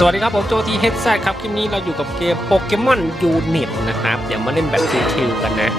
สวัสดีครับ ผมโจทีเฮดแซครับ คลิปนี้เราอยู่กับเกมโปเกมอนยูนิตนะครับ เดี๋ยวมาเล่นแบบชิวๆกันนะ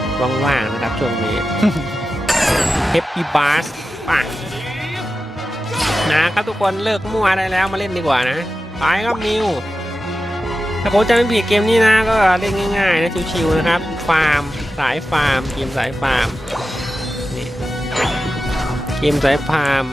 ว่างๆนะครับ ช่วงนี้เฮปปี้บาสป่ะนะครับทุกคนเลิกมั่วได้แล้วมาเล่นดีกว่านะไปครับมิวถ้าผมจะไม่ผิดเกมนี้นะ ก็เล่นง่ายๆนะชิวๆนะครับ ฟาร์ม สายฟาร์ม เกมสายฟาร์มนี่เกมสายฟาร์ม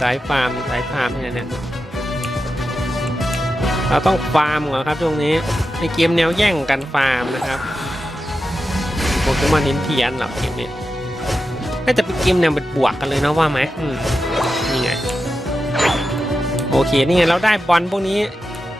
สายฟาร์มสายฟาร์มนี่นะเนี่ย เราต้องฟาร์มก่อนครับช่วงนี้ในเกมแนวแย่งกันฟาร์มนะครับโปเกมอนหินเทียนหรอกเกมนี้น่าจะเป็นเกมแนวเป็นบวกกันเลยนะว่าไหมมนี่ไงโอเคนี่ไงเราได้บอลพวกนี้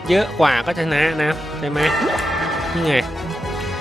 เยอะกว่าก็ชนะนะใช่ไหมนี่ไง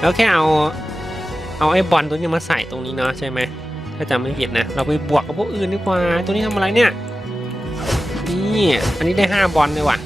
แล้วแค่เอาเอาไอ้บอลตัวนี้มาใส่ตรงนี้เนาะใช่ไหมถ้าจำไม่ผิดนะเราไปบวกกับพวกอื่นดีกว่า ตัวนี้ทำอะไรเนี่ยนี่อันนี้ได้ห้าบอลเลยว่ะ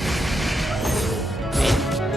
นี่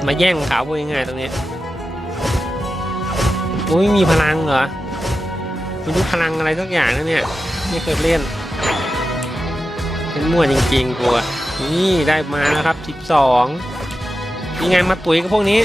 มาแย่งขาวพูดง่ายๆตรงนี้โอ้ยมีพลังเหรอไม่รู้พลังอะไรสักอย่างนะเนี่ยไม่เคยเล่นเป็นมั่วจริงๆกลัวนี่ได้มาแล้วครับ 12นี่ไงมาตุ๋ยกับพวกนี้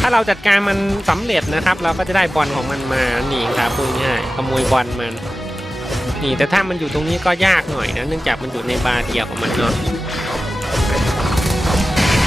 ถ้าเราจัดการมันสำเร็จนะครับ เราก็จะได้บอลของมันมานี่ครับพูดง่ายขโมยบอลมันนี่แต่ถ้ามันอยู่ตรงนี้ก็ยากหน่อยนะเนื่องจากมันอยู่ในบาร์เดียวของมันเนาะ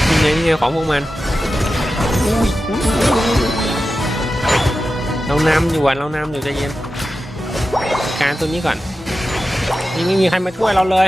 นี่ไงนี่ไงของพวกมันอุ้ยอุ๊ยอุ๊ยอุ๊ยอุ๊ยเรานำอยู่อะเรานำอยู่ใจเย็นจัดการตัวนี้ก่อนนี่ไม่มีใครมาช่วยเราเลย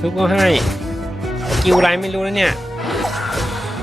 ฮึบก็ให้กิวอะไรไม่รู้แล้วเนี่ย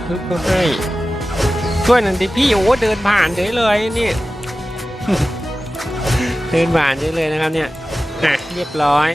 ฮึบก็ให้ช่วยหน่อยดิพี่โอ้เดินผ่านเฉยเลยนี่เดินผ่านเฉยเลยนะครับเนี่ยอะเรียบร้อย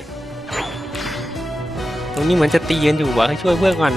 รงนี้เหมือนจะตีกันอยู่วะให้ช่วยเพื่อนก่อน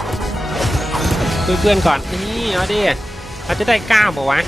ช่วยเพื่อนก่อนนี่เอาดิเราจะได้ก้าวบอกวะ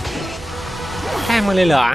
แค่มาเลยเหรอ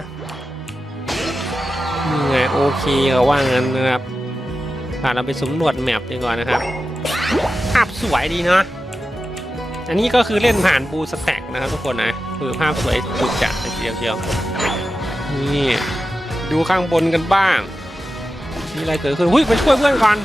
นี่ไงโอเคเขาว่างั้นนะครับพาเราไปสำรวจแมปดีกว่านะครับภาพสวยดีเนาะอันนี้ก็คือเล่นผ่านบูสแต็กนะครับทุกคนนะคือภาพสวยสุดจัดเลยทีเดียวเชียวนี่ดูข้างบนกันบ้าง มีอะไรเกิดขึ้นหุ้ยไปช่วยเพื่อนก่อน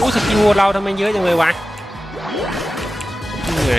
อู้สกิลเราทำไมเยอะจังเลยวะนี่ไง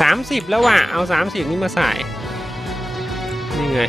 สามสิบแล้วว่ะ เอาสามสิบนี่มาใส่ นี่ไง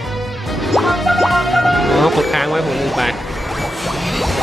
อ๋อกดค้างไว้ผมลืมไป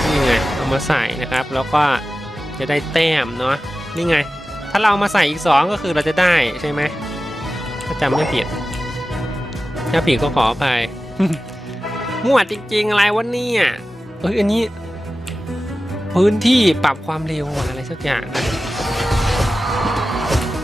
นี่ไง เอามาใส่นะครับ แล้วก็จะได้แต้มเนาะ นี่ไง ถ้าเรามาใส่อีกสองก็คือเราจะได้ใช่ไหมถ้าจำไม่ผิด ถ้าผิดก็ขออภัยมั่วจริงๆอะไรวะเนี่ยเอ้ยอันนี้ พื้นที่ปรับความเร็วอะไรสักอย่างนะ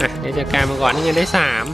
อะเดี๋ยวจัดการมาก่อนนี่ไงได้สาม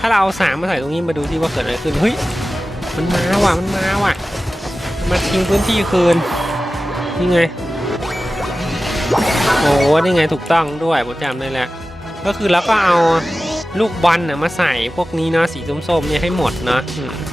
ถ้าเราเอาสามมาใส่ตรงนี้มาดูที่ว่าเกิดอะไรขึ้นเฮ้ยมันมาว่ะมันมาว่ะ มาทิ้งพื้นที่คืนนี่ไงโอ้นี่ไงถูกต้องด้วยผมจำได้แล้วก็คือเราก็เอาลูกบอลน่ะมาใส่พวกนี้เนาะสีส้มๆเนี่ยให้หมดเนาะ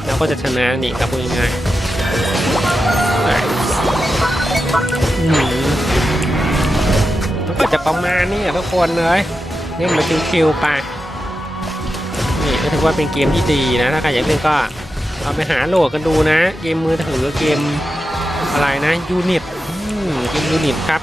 แล้วก็จะชนะนี่ครับพูดง่ายๆอืม ก็จะประมาณนี้ทุกคนเลยเล่มาคิวๆไปนี่ก็ถือว่าเป็นเกมที่ดีนะถ้าใครอยากเล่นก็เอาไปหาโหลดกันดูนะ เกมมือถือเกมอะไรนะยูนิตเกมยูนิตครับ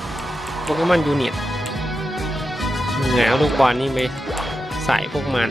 โปเกมอนยูนิตเหงาลูกบอลนี่ไปใส่พวกมัน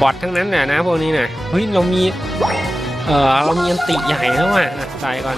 บอททั้งนั้นแหละนะพวกนี้นะเฮ้ยเรามีเออเรามีอันติใหญ่แล้วอะอะใส่ก่อน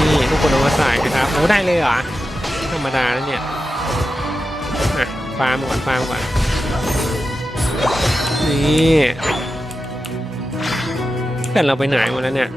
นี่ทุกคนเอามาใส่นะครับโอ้ได้เลยเหรอ ธรรมดาแล้วเนี่ยอะฟาร์มก่อนฟาร์มก่อน นี่เพื่อนเราไปไหนหมดแล้วเนี่ย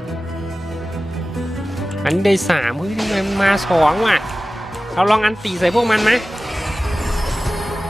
อันได้สามเฮ้ยทำไมมันมาสองว่ะ เราลองอันตีใส่พวกมันไหม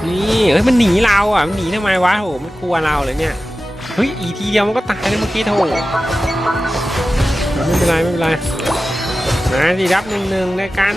นี่เฮ้ยมันหนีเราอะมันหนีทำไมวะโหมันกลัวเราเลยเนี่ยเฮ้ยอีทีเดียวมันก็ตายเลยเมื่อกี้โถ ไม่เป็นไรไม่เป็นไรมาดีรับหนึ่งหนึ่งในกัน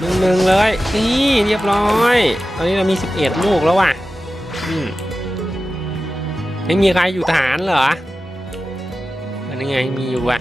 หนึ่งหนึ่งเลยนี่เรียบร้อย ตอนนี้เรามีสิบเอ็ดลูกแล้วว่ะอืมไม่มีใครอยู่ฐานเหรออันนี้ไงมีอยู่ว่ะ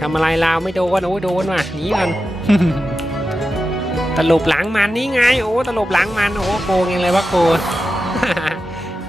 ทำอะไรเราไม่โดนโอ้ยโดนว่ะหนีกันตลบหลังมันนี่ไง โอ้ตลบหลังมันโอ้โกงยังเลยวะโก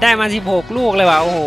ได้มาสิบหกลูกเลยว่ะโอ้โห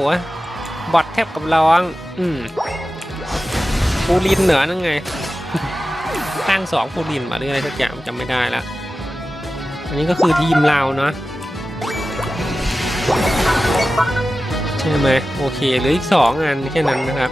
บอทแทบกับร้อง อืม ปูลินเหนือนั่นไงขข้งสองปูรินมาหรืออะไรสักอย่างจำไม่ได้ล้วอันนี้ก็คือทีมเราเนาะใช่ไหมโอเคเหลืออีกสองอันแค่นั้นนะครับ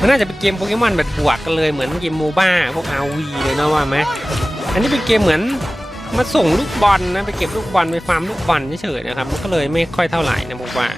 มันน่าจะเป็นเกมโปเกมอนแบบบวกกันเลยเหมือนเกมโมบ้าพวก RV เลยนะว่าไหมอันนี้เป็นเกมเหมือนมาส่งลูกบอลนะไปเก็บลูกบอลไปฟาร์มลูกบอลเฉยๆนะครับมันก็เลยไม่ค่อยเท่าไหร่นะผมว่า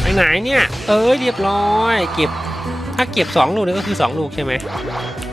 ไปไหนเนี่ย เอ้ยเรียบร้อย เก็บ ถ้าเก็บสองลูกนี่ก็คือสองลูกใช่ไหม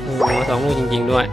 โอ้โหสองลูกจริง ๆด้วย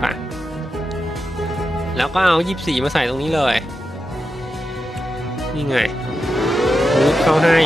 ไปแล้วก็เอายี่สี่มาใส่ตรงนี้เลย นี่ไงนึกเข้าให้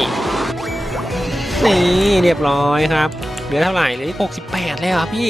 นี่เรียบร้อยครับ เหลือเท่าไหร่เหลือหกสิบแปดเลยเหรอพี่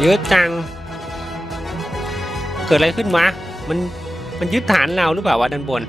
เยอะจัง เกิดอะไรขึ้นวะ มัน มันยึดฐานเราหรือเปล่าวะด้านบน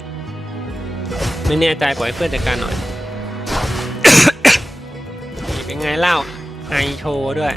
ไม่แน่ใจปล่อยเพื่อนจัดการหน่อย นี่เป็นไงเล่าไอโชว์ด้วย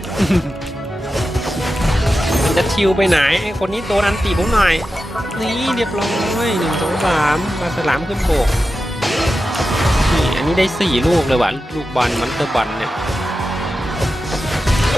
มันจะชิวไปไหนไอคนนี้โดนอันตีผมหน่อย นี่เรียบร้อยหนึ่งสองสามมาสลามขึ้นโบกนี่อันนี้ได้สี่ลูกเลยว่ะลูกบอลมันเตอร์บอลเนี่ย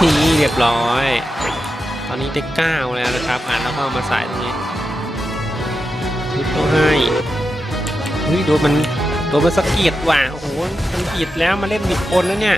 นี่เรียบร้อย ตอนนี้ได้เก้าแล้วนะครับ อ่านแล้วก็เอามาใส่ตรงนี้ยึดต้องให้เฮ้ยโดนมันโดนมันสะกิดว่ะโอ้โหมันผิดแล้วมาเล่นบิดคนแล้วเนี่ย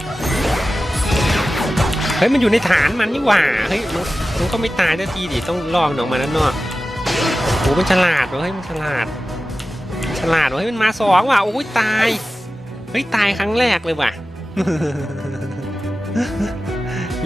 เฮ้ยมันอยู่ในฐานมันนี่หว่าเฮ้ยมันมันก็ไม่ตายสักทีดิต้องลอมันออกมาด้านนอกโอ้โหมันฉลาดเว้ยเฮ้ยมันฉลาด ฉลาดเว้ยมันมาสองว่ะโอ้ยตายเฮ้ยตายครั้งแรกเลยว่ะ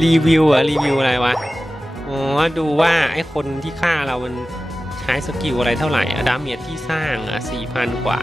รีวิวอะรีวิวอะไรวะอ๋อดูว่าไอ้คนที่ฆ่าเรามันใช้สกิลอะไรเท่าไหร่อะดาเมจที่สร้างอะสี่พันกว่า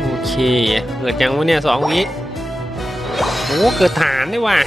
โอเคเกิดยังวะเนี่ยสองวิ โอ้เกิดฐานด้วยว่ะ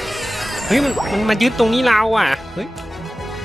เฮ้ยมันมันมายึดตรงนี้เราอะเฮ้ย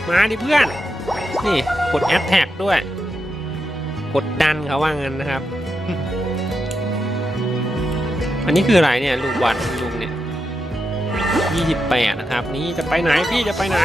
มาดิเพื่อน นี่กดแอดแท็กด้วย กดดันเขาว่างั้นนะครับ อันนี้คืออะไรเนี่ยลูกวัดลุงเนี่ยยี่สิบแปดนะครับ นี่จะไปไหนพี่จะไปไหน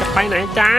จะไปไหนจ้า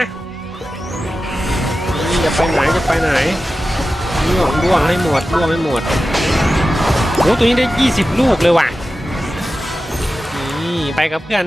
นี่จะไปไหนจะไปไหนล่วงล่วงให้หมดล่วงให้หมดโอ้ตัวนี้ได้ยี่สิบลูกเลยว่ะ นี่ไปกับเพื่อน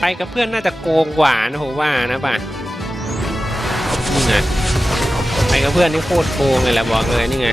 ไปกับเพื่อนน่าจะโกงกว่านะผมว่านะป่ะนี่ไงไปกับเพื่อนนี่โคตรโกงเลยแหละบอกเลยนี่ไง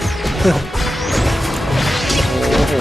โอ้โห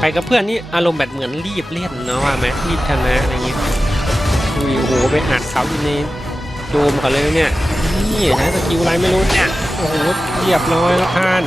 ไปกับเพื่อนนี่อารมณ์แบบเหมือนรีบเล่นเนาะว่าไหมรีบชนะอะไรอย่างเงี้ยอุ้ยโอ้โหไปอัดเขาอยู่ในโดมเขาเลยเนี่ยนี่ใช้สกิลอะไรไม่รู้เนี่ยโอ้โหเรียบร้อยแล้วท่าน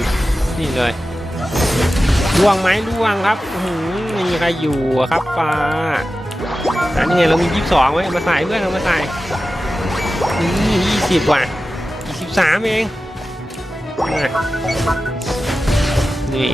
นี่เลย ล่วงไหมล่วงครับอือหือไม่มีใครอยู่อะครับฟ้าอันนี้ไงเรามียี่สิบสองไว้มาใส่เพื่อนเอามาใส่นี่ยี่สิบว่ะอีกสิบสามเองนี่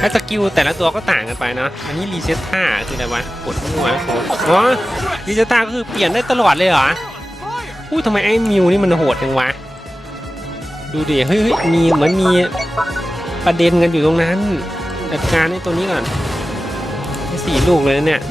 ถ้าสกิลแต่ละตัวก็ต่างกันไปเนาะอันนี้รีเซ็ตท่าคืออะไรวะกดมั่วโค้ดอ๋อรีเซ็ตท่าก็คือเปลี่ยนได้ตลอดเลยเหรออุ้ยทำไมไอ้มิวนี่มันโหดจังวะดูดิเฮ้ยมีเหมือนมี ประเด็นกันอยู่ตรงนั้น จัดการไอ้ตัวนี้ก่อนได้สี่ลูกเลยนะเนี่ย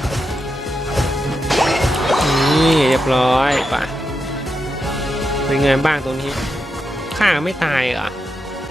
นี่เรียบร้อยป่ะเป็นไงบ้างตัวนี้ฆ่าไม่ตายเหรอ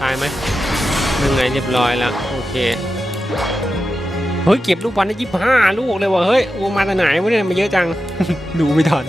ตายไหมยังไงเรียบร้อยแล้วโอเคเฮ้ยเก็บลูกบอลได้ยี่ห้าลูกเลยว่ะเฮ้ยโอ้มาแต่ไหนวะเนี่ยมาเยอะจัง ดูไม่ทัน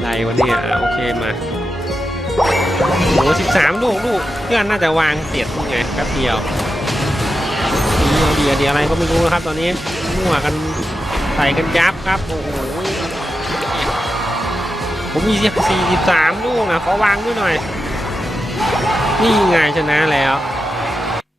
ไรวะเนี่ยอะโอเคมา โอ้สิบสามลูกลูกเพื่อนน่าจะวางเสียดไงแป๊บเดียวเดียวเดียวเดียวอะไรก็ไม่รู้นะครับตอนนี้มั่วกันใส่กันยับครับโอ้โหผมมีสี่สิบสามลูกนะขอวางด้วยหน่อย นี่ไงชนะแล้ว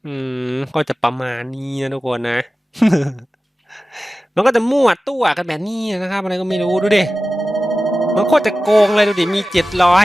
อืมก็จะประมาณนี้นะทุกคนนะมันก็จะมั่วตัวกันแบบนี้นะครับ อะไรก็ไม่รู้ดูดิ มันโคตรจะโกงเลยดูดิ มี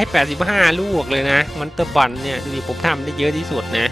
785 ลูกเลยนะ มันเตอร์บอลเนี่ย ดูดิ ผมทำได้เยอะที่สุดนะ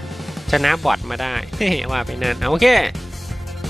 ชนะบอทมาได้ ว่าไปนั่นเอาโอเค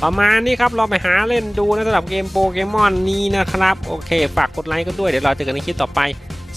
ประมาณนี้ครับลองไปหาเล่นดูนะสำหรับเกมโปเกมอนนี้นะครับ โอเค ฝากกดไลค์ก็ด้วย เดี๋ยวเราเจอกันในคลิปต่อไป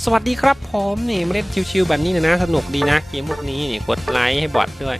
สวัสดีครับผมนี่มาเล่นชิวๆแบบนี้นะนะ สนุกดีนะ เกมพวกนี้นี่กดไลค์ให้บอทด้วย